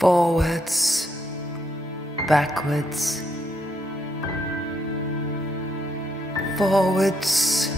forwards, backwards, forwards,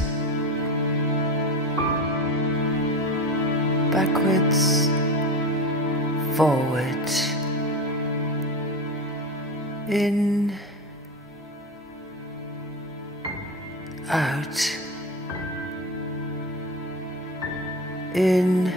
backwards, forward, in, out, in,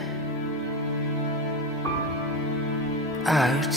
out,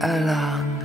along,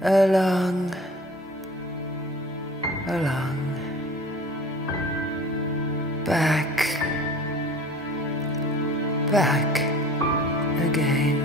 along, along, back, back again,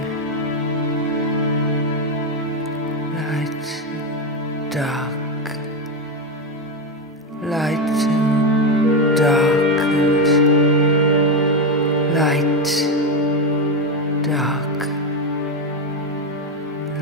light, dark, light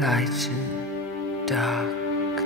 light and dark,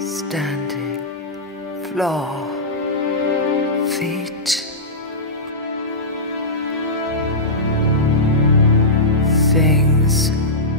standing, floor, feet, things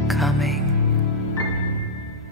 coming,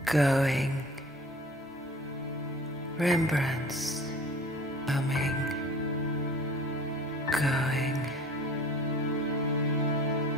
going, Rembrandts coming, going,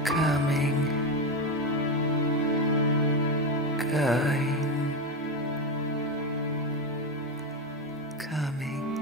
coming, going, coming,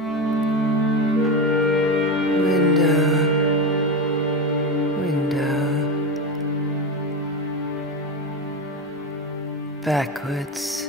window, window, backwards,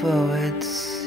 forwards,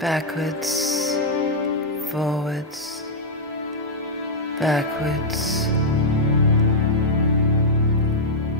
backwards, forwards, backwards,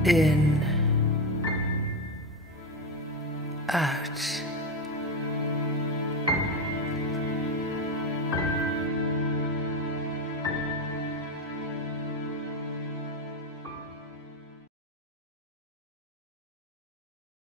in, out.